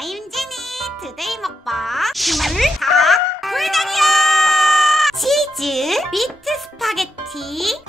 아임진이 투데이 먹방 불닭 불닭이야! 치즈 미트 스파게티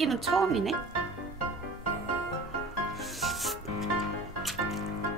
쫄볶이는 처음이네.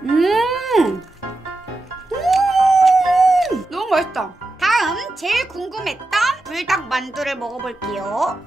음. 음. 너무 맛있다. 다음 제일 궁금했던 불닭 만두를 먹어볼게요.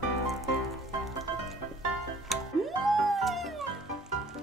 음.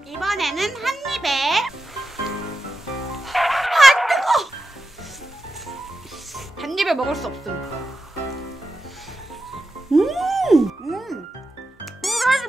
이번에는 한 입에 아 뜨거! 한 입에 먹을 수 없음. 음,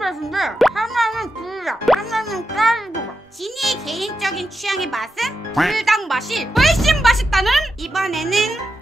맛인데 하나는 불닭, 하나는 까르보가. 진이의 개인적인 취향의 맛은 불닭 맛이 훨씬 맛있다는 이번에는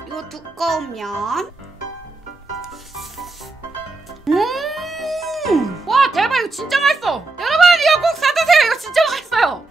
요 두꺼운 면. 음, 와 대박 이거 진짜 맛있어 여러분 이거 꼭 사드세요 이거 진짜 맛있어요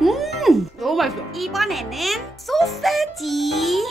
음. 너무 맛있어 이번에는 소세지.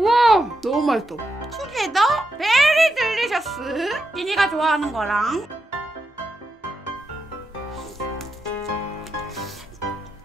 우와 너무 맛있어 투게더 베리 딜리셔스. 진이가 좋아하는 거랑.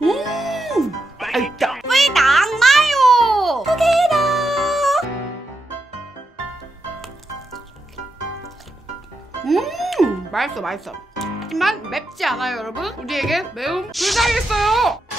음, 맛있다 불닭 마요. 투게더. 음 맛있어 맛있어 하지만 맵지 않아요 여러분 우리에게 매운 불닭이 있어요 음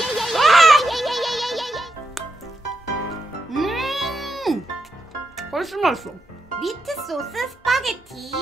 훨씬 맛있어 미트 소스 스파게티.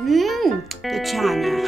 음, 내 취향 아니야.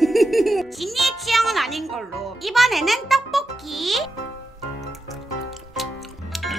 진이의 취향은 아닌 걸로. 이번에는 떡볶이.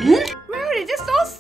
음? Where is the sauce?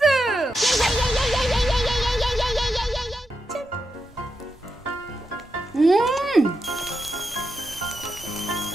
음.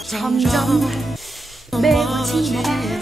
점점 매워지네. 이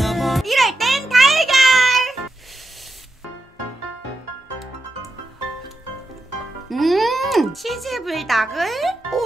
음, 치즈 불닭을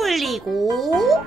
올리고.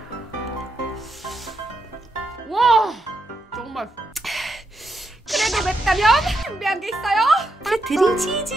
와 정말. 그래도 맵다면 준비한 게 있어요? 드링 치즈.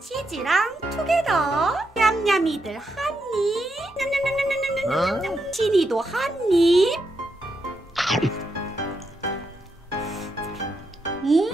치즈랑 together. 냠냠이들 한입. 냠냠냠냠냠냠냠 진이도 한입. 음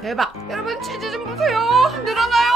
대박. 여러분 치즈 좀 보세요. 늘어나요.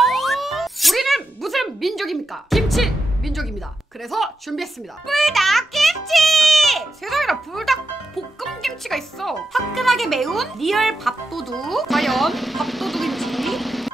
우리는 무슨 민족입니까? 김치 민족입니다. 그래서 준비했습니다. 불닭 김치! 세상에나 불닭 볶음 김치가 있어. 화끈하게 매운 real 밥도둑. 과연 밥도둑인지.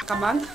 잠깐만.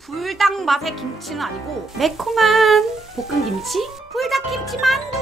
불닭 맛의 김치는 아니고 매콤한 볶은 김치? 불닭 김치 만두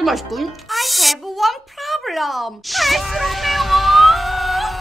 아주 맛있군 I have one problem 갈수록 매워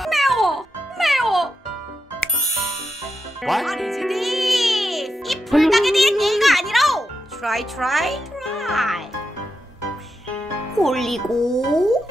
매워 매워 What is this? 이 불닭에 대한 얘기가 아니라 Try try try 올리고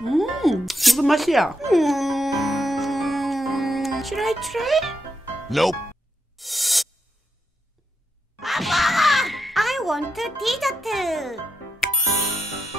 음 무슨 맛이야 음 try try Nope. I want 디저트.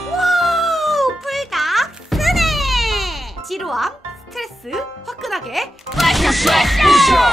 와우, 불닭 스낵. 지루함, 스트레스, 화끈하게. 부셔, 부셔.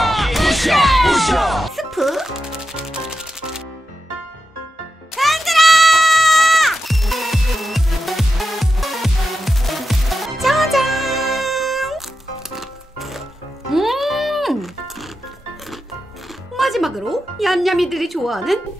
식빵으로 얌얌이들이 좋아하는